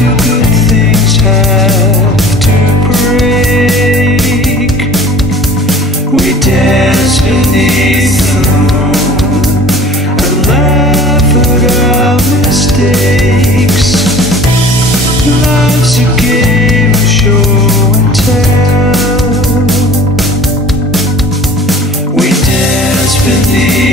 Why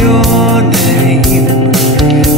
your name,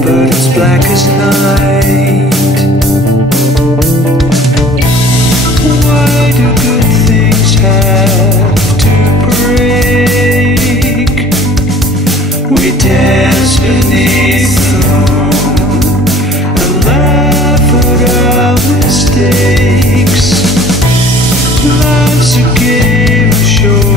but it's black as night.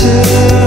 to